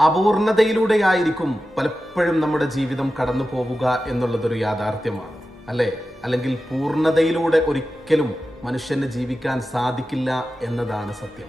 അപൂർണതയിലൂടെയായിരിക്കും പലപ്പോഴും നമ്മുടെ ജീവിതം കടന്നു പോവുക എന്നുള്ളതൊരു യാഥാർത്ഥ്യമാണ്. അല്ലേ? അല്ലെങ്കിൽ പൂർണതയിലൂടെ ഒരിക്കലും മനുഷ്യന് ജീവിക്കാൻ സാധിക്കില്ല എന്നതാണ് സത്യം.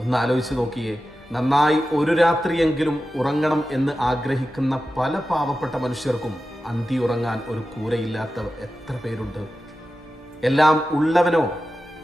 ഒന്ന് ആലോചിച്ച് നോക്കിയേ നന്നായി ഒരു രാത്രിയെങ്കിലും ഉറങ്ങണം എന്ന് ആഗ്രഹിക്കുന്ന പല പാവപ്പെട്ട മനുഷ്യർക്കും അന്തി ഉറങ്ങാൻ ഒരു കൂരയില്ലാത്ത എത്ര പേരുണ്ട്? എല്ലാം ഉള്ളവനോ?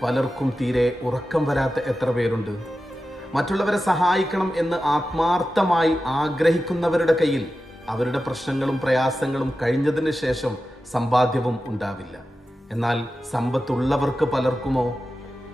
പലർക്കും തീരെ ഉറക്കം വരാത്ത എത്ര പേരുണ്ട്? മറ്റുള്ളവരെ സഹായിക്കണം എന്ന് ആത്മാർത്ഥമായി ആഗ്രഹിക്കുന്നവരുടെ കയ്യിൽ അവരുടെ പ്രശ്നങ്ങളും പ്രയാസങ്ങളും കഴിഞ്ഞതിന് ശേഷം സമ്പാദ്യവും ഉണ്ടാവില്ല. എന്നാൽ സമ്പത്തുള്ളവർക്ക് പലർക്കുമോ?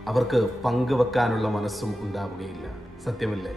അവർക്ക് പങ്കുവെക്കാനുള്ള മനസ്സും ഉണ്ടാവുകയില്ല. സത്യമല്ലേ?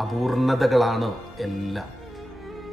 അപൂർണതകളാണ് എല്ലാം.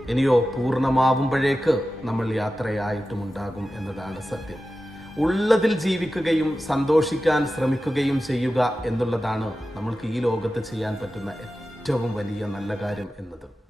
ഇനിയോ പൂർണമാവുമ്പോഴേക്ക് നമ്മൾ യാത്രയായിട്ടും ഉണ്ടാകും എന്നതാണ് സത്യം. ഉള്ളതിൽ ജീവിക്കുകയും സന്തോഷിക്കാൻ ശ്രമിക്കുകയും ചെയ്യുക എന്നുള്ളതാണ് നമ്മൾക്ക് ഈ ലോകത്ത് ചെയ്യാൻ പറ്റുന്ന ഏറ്റവും വലിയ നല്ല കാര്യം എന്നത്.